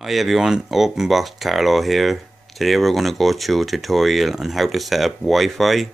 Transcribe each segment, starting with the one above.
Hi everyone, OpenBox Carlow here. Today we're going to go through a tutorial on how to set up Wi-Fi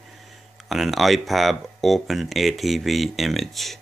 on an IPAB Open ATV image.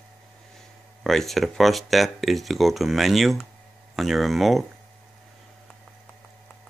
Right, so the first step is to go to menu on your remote.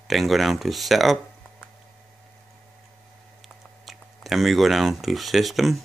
Then go down to setup. Then we go down to system.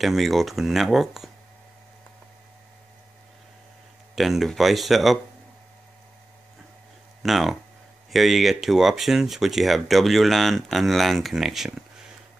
Then we go to network then device setup. Now, here you get two options, which you have WLAN and LAN connection.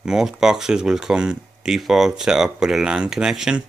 Most boxes will come default set up with a LAN connection.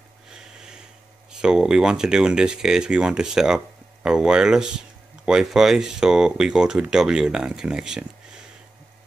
So what we want to do in this case, we want to set up our wireless Wi-Fi, so we go to WLAN connection.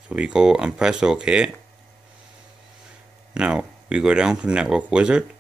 So we go and press OK. Now, we go down to Network Wizard,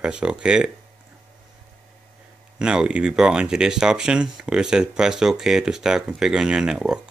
press OK now you'll be brought into this option where it says press OK to start configuring your network.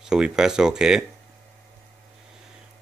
So we press OK.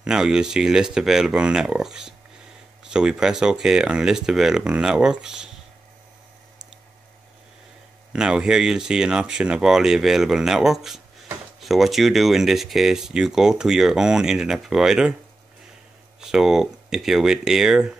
Now you'll see list available networks. So we press OK on list available networks. Now here you'll see an option of all the available networks. So what you do in this case, you go to your own internet provider. So if you're with Eir,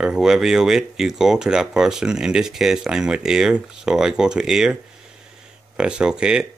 or whoever you're with, you go to that person. In this case, I'm with Eir, so I go to Eir, press OK.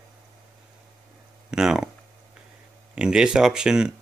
Now, in this option,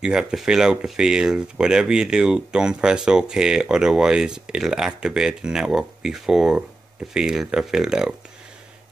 you have to fill out the field. Whatever you do, don't press OK, otherwise it'll activate the network before the fields are filled out.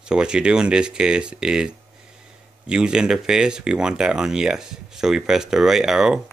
So what you do in this case is use interface, we want that on yes. So we press the right arrow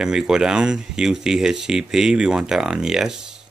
then we go down, UDHCP, we want that on yes.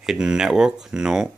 Hidden network, no.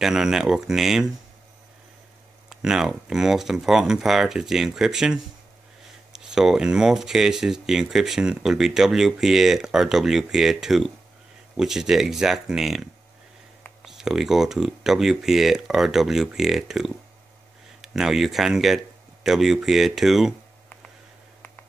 Then our network name. Now, the most important part is the encryption. So in most cases, the encryption will be WPA or WPA2, which is the exact name. So we go to WPA or WPA2. Now you can get WPA2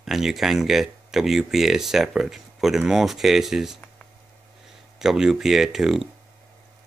and you can get WPA is separate, but in most cases WPA2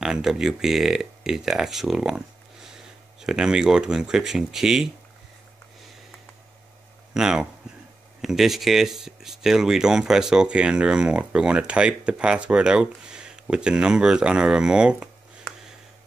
and WPA is the actual one. So then we go to encryption key. Now, in this case, still we don't press OK on the remote. We're going to type the password out with the numbers on our remote.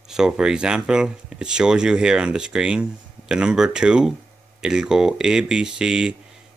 So for example, it shows you here on the screen, the number 2, it'll go ABC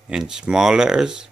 in small letters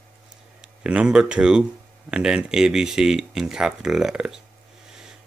the number 2 and then ABC in capital letters.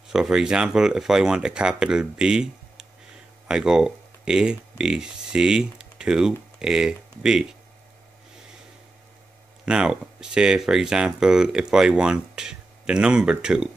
So for example, if I want a capital B, I go A, B, C to A, B. Now, say for example, if I want the number 2,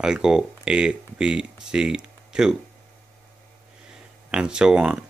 I'll go A, B, C, 2. And so on.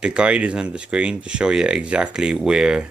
The guide is on the screen to show you exactly where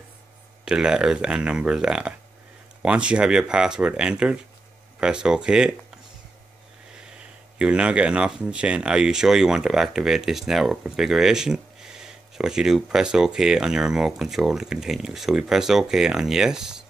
the letters and numbers are. Once you have your password entered, press OK. You will now get an option saying, are you sure you want to activate this network configuration? So what you do, press OK on your remote control to continue. So we press OK on yes.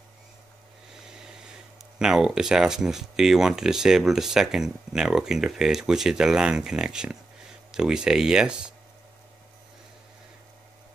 Now it's asking us, do you want to disable the second network interface, which is the LAN connection? So we say yes.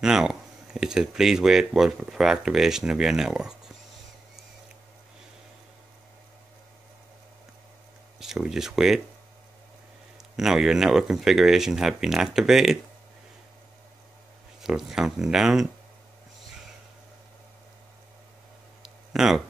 Now, it says please wait for activation of your network. So we just wait. Now your network configuration has been activated. So it's counting down. Now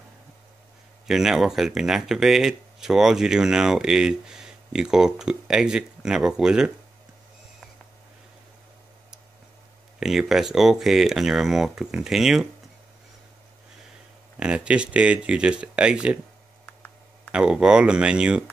your network has been activated. So all you do now is you go to exit network wizard Then you press OK on your remote to continue. And at this stage you just exit out of all the menu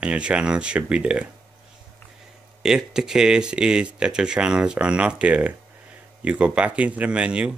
and your channels should be there. If the case is that your channels are not there, you go back into the menu,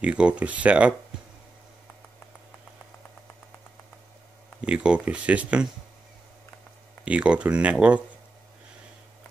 you go to setup, you go to system, you go to network,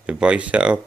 device setup,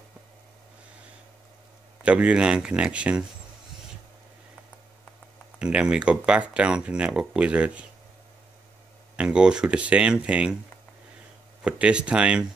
WLAN connection, and then we go back down to network wizard and go through the same thing but this time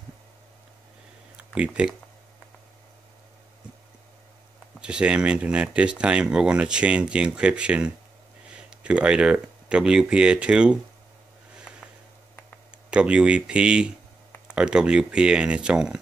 we pick the same internet. This time we're going to change the encryption to either WPA2 WEP or WPA in its own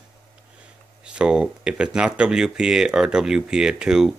so if it's not WPA or WPA2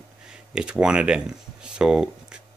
it's one of them so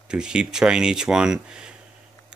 to keep trying each one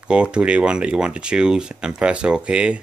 go to the one that you want to choose and press OK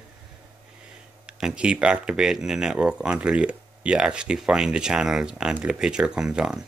and keep activating the network until you, you actually find the channels and the picture comes on.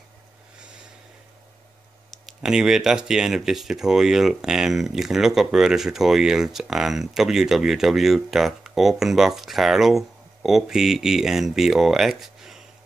Anyway, that's the end of this tutorial. Um, you can look up other tutorials on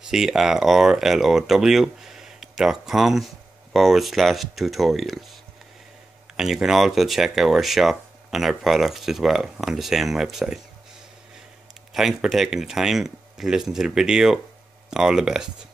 www.openboxcarlow, O-P-E-N-B-O-X, C-A-R-L-O-W dot com forward slash tutorials. And you can also check out our shop and our products as well on the same website. Thanks for taking the time to listen to the video. All the best.